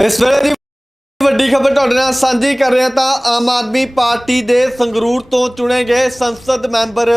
ਇਸ ਵੇਲੇ ਦੀ ਵੱਡੀ ਖਬਰ ਤੁਹਾਡੇ ਨਾਲ ਸਾਂਝੀ ਕਰ ਰਿਹਾ ਤਾਂ ਆਮ ਆਦਮੀ ਪਾਰਟੀ ਦੇ ਸੰਗਰੂਰ ਤੋਂ ਚੁਣੇ ਗਏ ਸੰਸਦ ਮੈਂਬਰ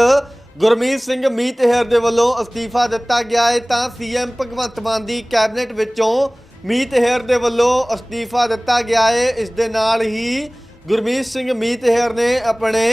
ਗੁਰਮੀਤ ਸਿੰਘ ਮੀਤਹਿਰ ਦੇ ਵੱਲੋਂ ਅਸਤੀਫਾ ਦਿੱਤਾ ਗਿਆ ਹੈ ਤਾਂ ਸੀਐਮ ਭਗਵੰਤ ਮਾਨ ਦੀ ਕੈਬਨਿਟ ਵਿੱਚੋਂ ਮੀਤਹਿਰ ਦੇ ਵੱਲੋਂ ਅਸਤੀਫਾ ਦਿੱਤਾ ਗਿਆ ਹੈ। ਇਸ ਦੇ ਨਾਲ ਹੀ ਗੁਰਮੀਤ ਸਿੰਘ ਮੀਤਹਿਰ ਨੇ ਆਪਣੇ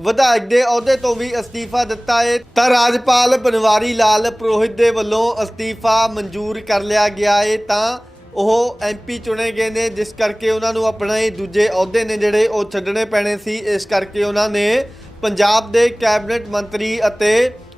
ਵਿਧਾਇਕ ਦੇ ਅਹੁਦੇ ਤੋਂ ਵੀ ਅਸਤੀਫਾ ਦਿੱਤਾ ਹੈ। ਤਾਂ ਰਾਜਪਾਲ ਬਨਵਾਰੀ ਲਾਲ ਪ੍ਰੋਹਿਤ ਦੇ ਵੱਲੋਂ ਅਸਤੀਫਾ ਮਨਜ਼ੂਰ ਕਰ ਲਿਆ ਗਿਆ ਹੈ ਤਾਂ ਉਹ ਐਮਪੀ ਚੁਣੇ ਗਏ ਨੇ, ਜਿਸ ਕਰਕੇ ਉਹਨਾਂ ਨੂੰ ਆਪਣੇ ਦੂਜੇ ਅਹੁਦੇ ਨੇ ਜਿਹੜੇ ਉਹ ਛੱਡਣੇ ਪੈਣੇ ਸੀ। ਇਸ ਕਰਕੇ ਉਹਨਾਂ ਨੇ ਪੰਜਾਬ ਦੇ ਕੈਬਨਿਟ ਮੰਤਰੀ ਅਤੇ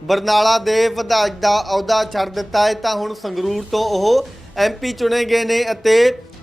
ਬਰਨਾਲਾ ਦੇ ਵਿਧਾਇਕ ਦਾ ਅਹੁਦਾ ਛੱਡ ਦਿੱਤਾ ਹੈ। ਤਾਂ ਹੁਣ ਸੰਗਰੂਰ ਤੋਂ ਉਹ ਐਮਪੀ ਚੁਣੇ ਗਏ ਨੇ ਅਤੇ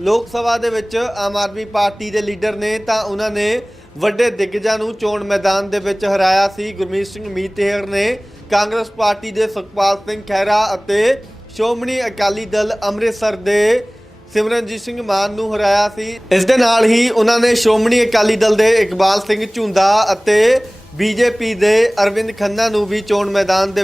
ਲੋਕ ਸਭਾ ਦੇ ਵਿੱਚ ਆਮ ਆਦਮੀ ਪਾਰਟੀ ਦੇ ਲੀਡਰ ਨੇ, ਤਾਂ ਉਹਨਾਂ ਨੇ ਵੱਡੇ ਦਿੱਗਜਾਂ ਨੂੰ ਚੋਣ ਮੈਦਾਨ ਦੇ ਵਿੱਚ ਹਰਾਇਆ ਸੀ। ਗੁਰਮੀਤ ਸਿੰਘ ਮੀਤੇਹਰ ਨੇ ਕਾਂਗਰਸ ਪਾਰਟੀ ਦੇ ਸੁਖਪਾਲ ਸਿੰਘ ਖਹਿਰਾ ਅਤੇ ਸ਼੍ਰੋਮਣੀ ਅਕਾਲੀ ਦਲ ਅੰਮ੍ਰਿਤਸਰ ਦੇ ਸਿਮਰਨਜੀਤ ਸਿੰਘ ਮਾਨ ਨੂੰ ਹਰਾਇਆ ਸੀ। ਇਸ ਦੇ ਨਾਲ ਹੀ ਉਹਨਾਂ ਨੇ ਸ਼੍ਰੋਮਣੀ ਅਕਾਲੀ ਦਲ ਦੇ ਇਕਬਾਲ ਸਿੰਘ ਝੁੰਦਾ ਅਤੇ ਬੀਜੇਪੀ ਦੇ ਅਰਵਿੰਦ ਖੰਨਾ ਨੂੰ ਵੀ ਚੋਣ ਮੈਦਾਨ ਦੇ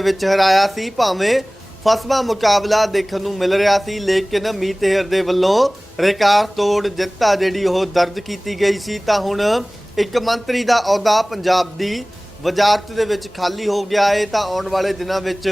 ਵਿੱਚ ਹਰਾਇਆ ਸੀ। ਭਾਵੇਂ ਫਸਵਾ ਮੁਕਾਬਲਾ ਦੇਖਣ ਨੂੰ ਮਿਲ ਰਿਹਾ ਸੀ, ਲੇਕਿਨ ਮੀਤ ਮੀਤਹਿਰ ਦੇ ਵੱਲੋਂ ਰਿਕਾਰਡ ਤੋੜ ਜਿੱਤ ਆ ਜਿਹੜੀ ਉਹ ਦਰਜ ਕੀਤੀ ਗਈ ਸੀ, ਤਾਂ ਹੁਣ ਇੱਕ ਮੰਤਰੀ ਦਾ ਅਹੁਦਾ ਪੰਜਾਬ ਦੀ ਵਜ਼ਾਰਤ ਦੇ ਵਿੱਚ ਖਾਲੀ ਹੋ ਗਿਆ ਹੈ ਤਾਂ ਆਉਣ ਵਾਲੇ ਦਿਨਾਂ ਵਿੱਚ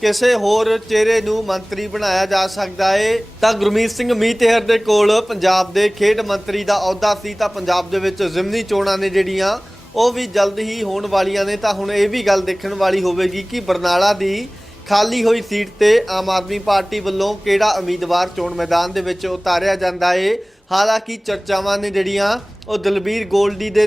ਕਿਸੇ ਹੋਰ ਚਿਹਰੇ ਨੂੰ ਮੰਤਰੀ ਬਣਾਇਆ ਜਾ ਸਕਦਾ ਹੈ ਤਾਂ ਗੁਰਮੀਤ ਸਿੰਘ ਮੀਤਹਿਰ ਦੇ ਕੋਲ ਪੰਜਾਬ ਦੇ ਖੇਡ ਮੰਤਰੀ ਦਾ ਅਹੁਦਾ ਸੀ, ਤਾਂ ਪੰਜਾਬ ਦੇ ਵਿੱਚ ਜ਼ਿਮਨੀ ਚੋਣਾਂ ਨੇ ਜਿਹੜੀਆਂ, ਉਹ ਵੀ ਜਲਦ ਹੀ ਹੋਣ ਵਾਲੀਆਂ ਨੇ। ਤਾਂ ਹੁਣ ਇਹ ਵੀ ਗੱਲ ਦੇਖਣ ਵਾਲੀ ਹੋਵੇਗੀ ਕਿ ਬਰਨਾਲਾ ਦੀ ਖਾਲੀ ਹੋਈ ਸੀਟ ਤੇ ਆਮ ਆਦਮੀ ਪਾਰਟੀ ਵੱਲੋਂ ਕਿਹੜਾ ਉਮੀਦਵਾਰ ਚੋਣ ਮੈਦਾਨ ਦੇ ਵਿੱਚ ਉਤਾਰਿਆ ਜਾਂਦਾ ਏ। ਹਾਲਾਂਕਿ ਚਰਚਾਵਾਂ ਨੇ ਜਿਹੜੀਆਂ, ਉਹ ਦਲਬੀਰ ਗੋਲਡੀ ਦੇ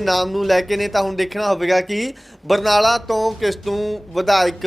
ਨਾਮ ਨੂੰ ਲੈ ਕੇ ਨੇ। ਤਾਂ ਹੁਣ ਦੇਖਣਾ ਹੋਵੇਗਾ ਕਿ ਬਰਨਾਲਾ ਤੋਂ ਕਿਸ ਤੋਂ ਵਿਧਾਇਕ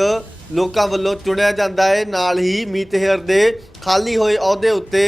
ਲੋਕਾਂ ਵੱਲੋਂ ਚੁਣਿਆ ਜਾਂਦਾ ਹੈ ਨਾਲ ਹੀ ਮੀਤਹਿਰ ਦੇ ਖਾਲੀ ਹੋਏ ਅਹੁਦੇ ਉੱਤੇ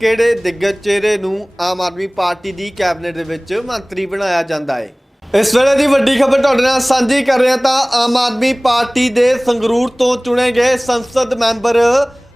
ਕਿਹੜੇ ਦਿੱਗਜ ਚਿਹਰੇ ਨੂੰ ਆਮ ਆਦਮੀ ਪਾਰਟੀ ਦੀ ਕੈਬਨਿਟ ਦੇ ਵਿੱਚ ਮੰਤਰੀ ਬਣਾਇਆ ਜਾਂਦਾ ਹੈ ਇਸ ਵੇਲੇ ਦੀ ਵੱਡੀ ਖਬਰ ਤੁਹਾਡੇ ਨਾਲ ਸਾਂਝੀ ਕਰ ਰਿਹਾ ਤਾਂ ਆਮ ਆਦਮੀ ਪਾਰਟੀ ਦੇ ਸੰਗਰੂਰ ਤੋਂ ਚੁਣੇ ਗਏ ਸੰਸਦ ਮੈਂਬਰ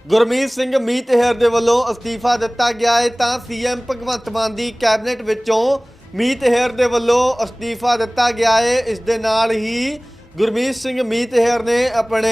ਗੁਰਮੀਤ ਸਿੰਘ ਮੀਤਹਿਰ ਦੇ ਵੱਲੋਂ ਅਸਤੀਫਾ ਦਿੱਤਾ ਗਿਆ ਹੈ ਤਾਂ ਸੀਐਮ ਭਗਵੰਤ ਮਾਨ ਦੀ ਕੈਬਨਿਟ ਵਿੱਚੋਂ ਮੀਤਹਿਰ ਦੇ ਵੱਲੋਂ ਅਸਤੀਫਾ ਦਿੱਤਾ ਗਿਆ ਹੈ ਇਸ ਦੇ ਨਾਲ ਹੀ ਗੁਰਮੀਤ ਸਿੰਘ ਮੀਤਹਿਰ ਨੇ ਆਪਣੇ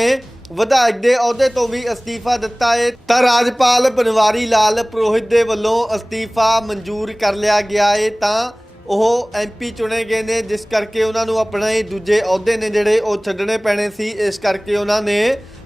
ਵਿਧਾਇਕ ਦੇ ਅਹੁਦੇ ਤੋਂ ਵੀ ਅਸਤੀਫਾ ਦਿੱਤਾ ਹੈ ਤਾਂ ਰਾਜਪਾਲ ਬਨਵਾਰੀ ਲਾਲ ਪ੍ਰੋਹਿਤ ਦੇ ਵੱਲੋਂ ਅਸਤੀਫਾ ਮਨਜ਼ੂਰ ਕਰ ਲਿਆ ਗਿਆ ਹੈ ਤਾਂ ਉਹ ਐਮਪੀ ਚੁਣੇ ਗਏ ਨੇ, ਜਿਸ ਕਰਕੇ ਉਹਨਾਂ ਨੂੰ ਆਪਣੇ ਦੂਜੇ ਅਹੁਦੇ ਨੇ ਜਿਹੜੇ ਉਹ ਛੱਡਣੇ ਪੈਣੇ ਸੀ। ਇਸ ਕਰਕੇ ਉਹਨਾਂ ਨੇ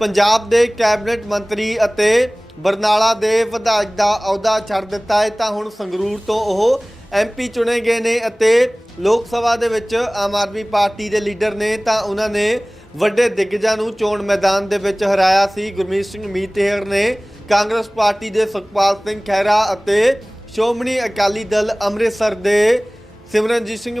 ਪੰਜਾਬ ਦੇ ਕੈਬਨਿਟ ਮੰਤਰੀ ਅਤੇ ਬਰਨਾਲਾ ਦੇ ਵਿਧਾਇਕ ਦਾ ਅਹੁਦਾ ਛੱਡ ਦਿੱਤਾ ਹੈ ਤਾਂ ਹੁਣ ਸੰਗਰੂਰ ਤੋਂ ਉਹ ਐਮਪੀ ਚੁਣੇ ਗਏ ਨੇ ਅਤੇ ਲੋਕ ਸਭਾ ਦੇ ਵਿੱਚ ਆਮ ਆਦਮੀ ਪਾਰਟੀ ਦੇ ਲੀਡਰ ਨੇ ਤਾਂ ਉਹਨਾਂ ਨੇ ਵੱਡੇ ਦਿੱਗਜਾਂ ਨੂੰ ਚੋਣ ਮੈਦਾਨ ਦੇ ਵਿੱਚ ਹਰਾਇਆ ਸੀ। ਗੁਰਮੀਤ ਸਿੰਘ ਮੀਤੇਹਰ ਨੇ ਕਾਂਗਰਸ ਪਾਰਟੀ ਦੇ ਸੁਖਪਾਲ ਸਿੰਘ ਖਹਿਰਾ ਅਤੇ ਸ਼੍ਰੋਮਣੀ ਅਕਾਲੀ ਦਲ ਅੰਮ੍ਰਿਤਸਰ ਦੇ ਸਿਮਰਨਜੀਤ ਸਿੰਘ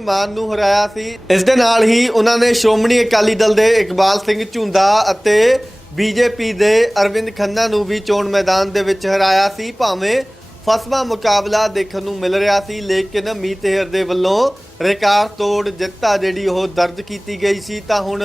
ਮਾਨ ਨੂੰ ਹਰਾਇਆ ਸੀ। ਇਸ ਦੇ ਨਾਲ ਹੀ ਉਹਨਾਂ ਨੇ ਸ਼੍ਰੋਮਣੀ ਅਕਾਲੀ ਦਲ ਦੇ ਇਕਬਾਲ ਸਿੰਘ ਝੁੰਦਾ ਅਤੇ ਬੀਜੇਪੀ ਦੇ ਅਰਵਿੰਦ ਖੰਨਾ ਨੂੰ ਵੀ ਚੋਣ ਮੈਦਾਨ ਦੇ ਵਿੱਚ ਹਰਾਇਆ ਸੀ। ਭਾਵੇਂ ਫਸਵਾ ਮੁਕਾਬਲਾ ਦੇਖਣ ਨੂੰ ਮਿਲ ਰਿਹਾ ਸੀ, ਲੇਕਿਨ ਮੀਤਹਿਰ ਦੇ ਵੱਲੋਂ ਰਿਕਾਰਡ ਤੋੜ ਜਿੱਤ ਆ ਜਿਹੜੀ ਉਹ ਦਰਜ ਕੀਤੀ ਗਈ ਸੀ, ਤਾਂ ਹੁਣ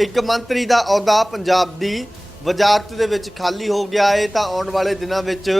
ਇੱਕ ਮੰਤਰੀ ਦਾ ਅਹੁਦਾ ਪੰਜਾਬ ਦੀ ਵਜ਼ਾਰਤ ਦੇ ਵਿੱਚ ਖਾਲੀ ਹੋ ਗਿਆ ਹੈ ਤਾਂ ਆਉਣ ਵਾਲੇ ਦਿਨਾਂ ਵਿੱਚ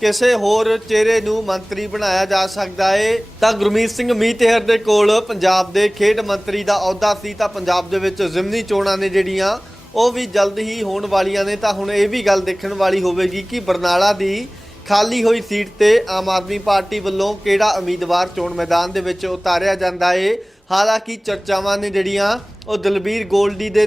ਕਿਸੇ ਹੋਰ ਚਿਹਰੇ ਨੂੰ ਮੰਤਰੀ ਬਣਾਇਆ ਜਾ ਸਕਦਾ ਹੈ ਤਾਂ ਗੁਰਮੀਤ ਸਿੰਘ ਮੀਤਹਿਰ ਦੇ ਕੋਲ ਪੰਜਾਬ ਦੇ ਖੇਡ ਮੰਤਰੀ ਦਾ ਅਹੁਦਾ ਸੀ, ਤਾਂ ਪੰਜਾਬ ਦੇ ਵਿੱਚ ਜ਼ਿਮਨੀ ਚੋਣਾਂ ਨੇ ਜਿਹੜੀਆਂ, ਉਹ ਵੀ ਜਲਦ ਹੀ ਹੋਣ ਵਾਲੀਆਂ ਨੇ, ਤਾਂ ਹੁਣ ਇਹ ਵੀ ਗੱਲ ਦੇਖਣ ਵਾਲੀ ਹੋਵੇਗੀ ਕਿ ਬਰਨਾਲਾ ਦੀ ਖਾਲੀ ਹੋਈ ਸੀਟ ਤੇ ਆਮ ਆਦਮੀ ਪਾਰਟੀ ਵੱਲੋਂ ਕਿਹੜਾ ਉਮੀਦਵਾਰ ਚੋਣ ਮੈਦਾਨ ਦੇ ਵਿੱਚ ਉਤਾਰਿਆ ਜਾਂਦਾ ਏ? ਹਾਲਾਂਕਿ ਚਰਚਾਵਾਂ ਨੇ ਜਿਹੜੀਆਂ, ਉਹ ਦਲਬੀਰ ਗੋਲਡੀ ਦੇ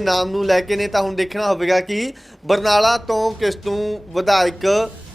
ਨਾਮ ਨੂੰ ਲੈ ਕੇ ਨੇ, ਤਾਂ ਹੁਣ ਦੇਖਣਾ ਹੋਵੇਗਾ ਕਿ ਬਰਨਾਲਾ ਤੋਂ ਕਿਸ ਤੋਂ ਵਿਧਾਇਕ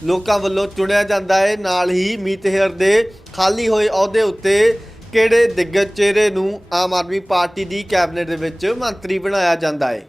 ਲੋਕਾਂ ਵੱਲੋਂ ਚੁਣਿਆ ਜਾਂਦਾ ਹੈ ਨਾਲ ਹੀ ਮੀਤਹਿਰ ਦੇ ਖਾਲੀ ਹੋਏ ਅਹੁਦੇ ਉੱਤੇ ਕਿਹੜੇ ਦਿੱਗਜ ਚਿਹਰੇ ਨੂੰ ਆਮ ਆਦਮੀ ਪਾਰਟੀ ਦੀ ਕੈਬਨਿਟ ਦੇ ਵਿੱਚ ਮੰਤਰੀ ਬਣਾਇਆ ਜਾਂਦਾ ਹੈ